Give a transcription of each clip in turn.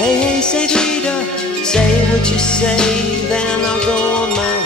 Hey, hey, Saint Rita, say what you say, then I'll go on my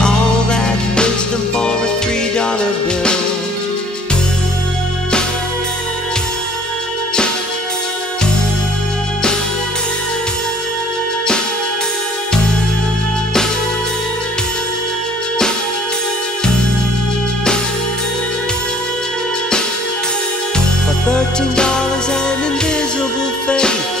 thirteen dollars and invisible faith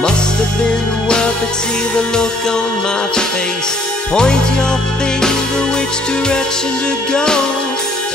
must have been worth it. See the look on my face. Point your finger which direction to go.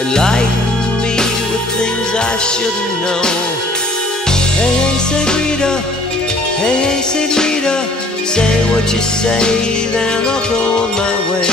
Enlighten me with things I shouldn't know. Hey, hey, Saint Rita. Hey, hey, Saint Rita. Say what you say, then I'll go on my way.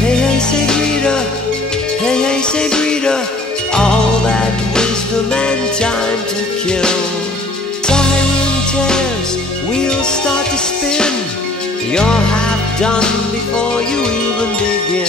Hey, hey, Saint Rita. Hey, hey, Saint Rita. All that wisdom and time to kill. Siren tears, wheels start to spin. You're half done before you even begin.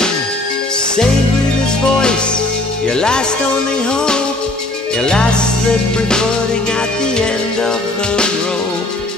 Sabrina's voice, your last only hope. Your last slippery footing at the end of the rope.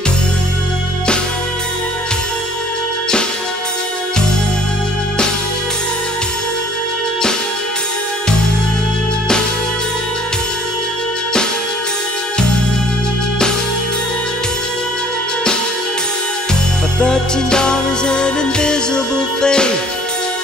Thirteen dollars an invisible faith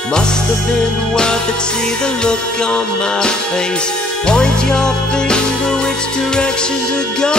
must have been worth it. See the look on my face. Point your finger which direction to go.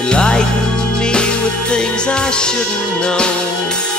Enlighten me with things I shouldn't know.